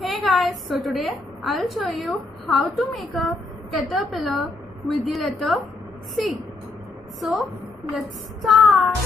Hey guys, so today I'll show you how to make a caterpillar with the letter C. So let's start.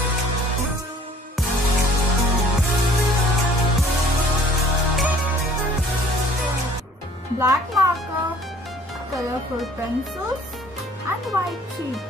Black marker, colorful pencils and white sheet.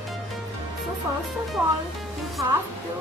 So first of all, you have to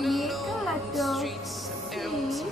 make a letter C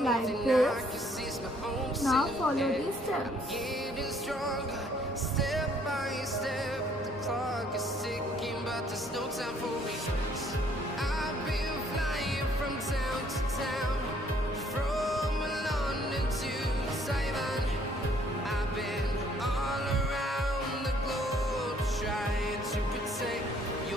like this. Now follow these steps.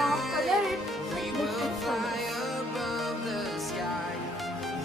Now color it We with will different fly colors. above the sky.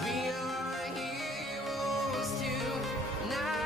We are heroes tonight.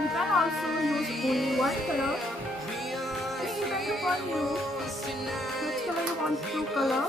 You can also use only one color. We you do use which color you want to color.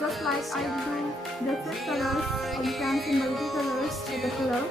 Just like I do different colors or you can see multi colors with the color.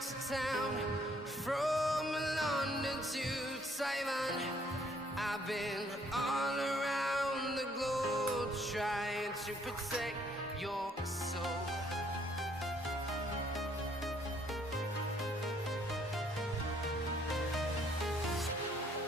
To town, from London to Taiwan. I've been all around the globe trying to protect your soul.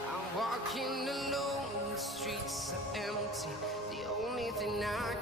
I'm walking alone, the streets are empty. The only thing I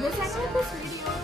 The second of this video